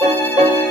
Música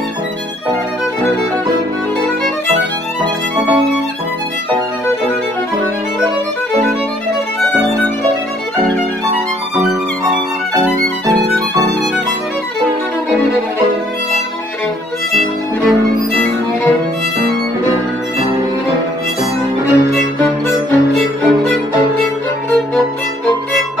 Thank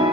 you.